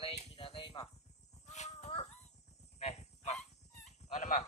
lên chị là lên mà. Này, mà. Ngon mà.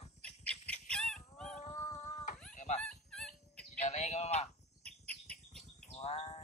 Đây mà chị là lên cơ mà. Wow.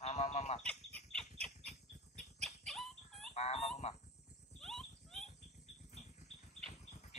Mà mà mà mà. Mà mà. Mà mà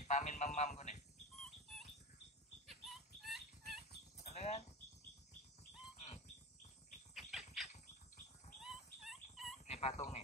pamin mà mà mà mà mà patungnya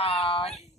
on uh,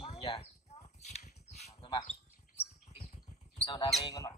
Ây da. Rồi mà. Đâu đa lên con ạ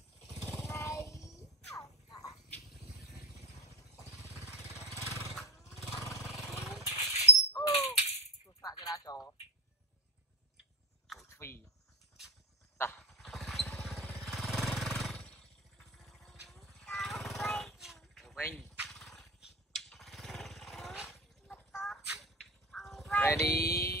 đi,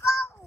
Go!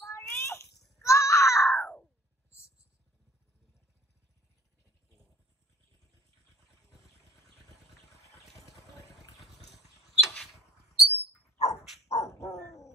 Ready? Go!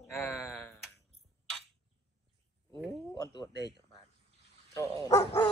À. Ú, con tuột đây các bạn. Trời ơi.